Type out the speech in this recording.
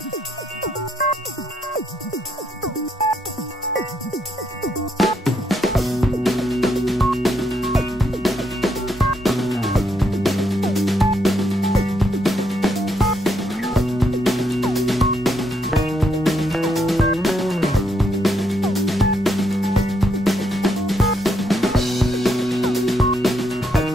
Oh,